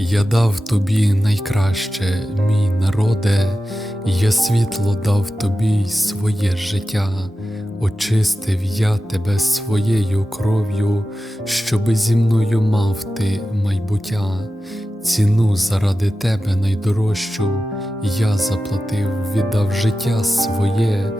Я дав тобі найкраще, мій народе, я світло дав тобі своє життя, очистив я тебе своєю кров'ю, щоби зі мною мав ти майбуття. Ціну заради тебе найдорожчу, я заплатив, віддав життя своє,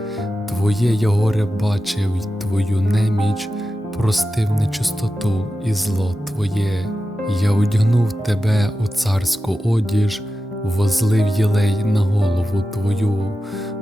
твоє я горе бачив, й твою неміч, простив нечистоту і зло твоє. Я одягнув тебе у царську одіж, возлив єлей на голову твою,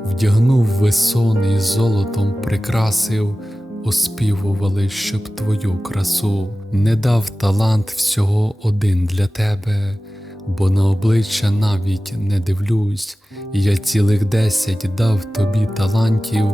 вдягнув весон і золотом прикрасив, оспівували, щоб твою красу, не дав талант всього один для тебе, бо на обличчя навіть не дивлюсь, я цілих десять дав тобі талантів.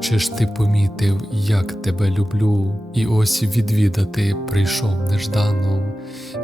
Чи ж ти помітив, як тебе люблю, і ось відвідати прийшов неждано.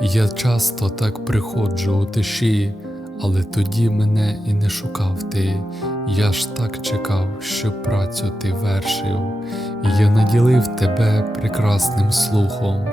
Я часто так приходжу у тиші, але тоді мене і не шукав ти. Я ж так чекав, що працю ти вершив. Я наділив тебе прекрасним слухом,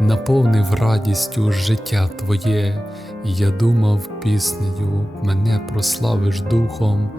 наповнив радістю життя твоє. Я думав піснею, мене прославиш духом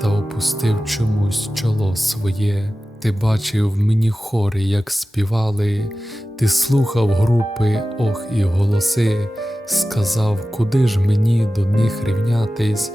та опустив чомусь чоло своє. Ти бачив мені хори, як співали, ти слухав групи, ох і голоси, сказав, куди ж мені до них рівнятись,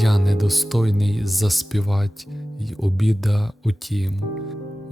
я недостойний заспівать, й обіда утім.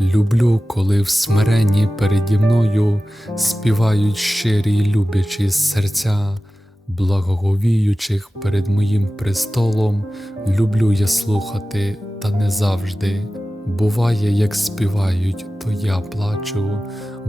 Люблю, коли в смиренні переді мною співають щирі й люблячі серця, благоговіючих перед моїм престолом, люблю я слухати, та не завжди. Буває, як співають, то я плачу,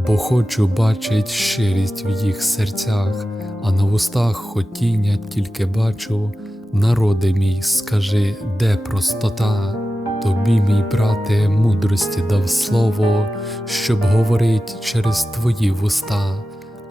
бо хочу бачить щирість в їх серцях, а на вустах хотіння тільки бачу. Народи мій, скажи, де простота? Тобі, мій брате, мудрості дав слово, щоб говорить через твої вуста,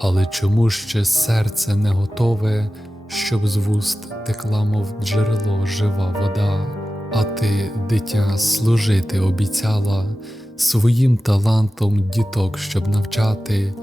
але чому ще серце не готове, щоб з вуст текла, мов джерело жива вода, а ти, дитя, служити обіцяла своїм талантом діток, щоб навчати,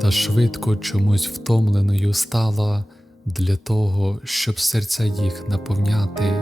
та швидко чомусь втомленою стала для того, щоб серця їх наповняти.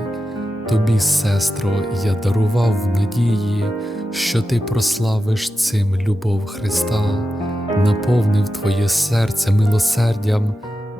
Тобі, сестро, я дарував надії, що ти прославиш цим любов Христа, наповнив твоє серце милосердям,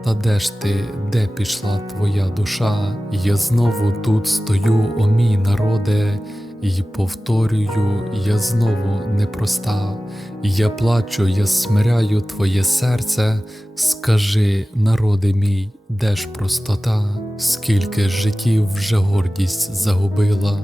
та де ж ти, де пішла твоя душа? Я знову тут стою, о мій народе, і повторюю, я знову непроста. Я плачу, я смиряю твоє серце, скажи, народи мій, де ж простота? Скільки життів вже гордість загубила,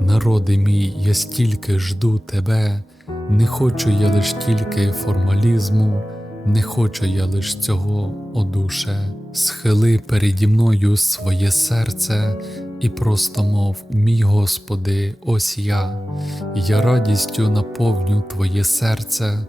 народи мій, я стільки жду тебе, не хочу я лиш тільки формалізму, не хочу я лиш цього, о душе, схили переді мною своє серце і просто мов, мій Господи, ось я, я радістю наповню Твоє серце,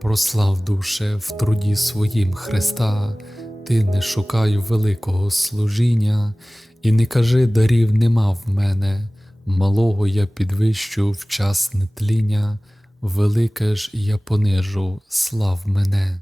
прослав душе в труді своїм Христа, Ти не шукай великого служіння, і не кажи дарів нема в мене, малого я підвищу в час нетління, велике ж я понижу, слав мене.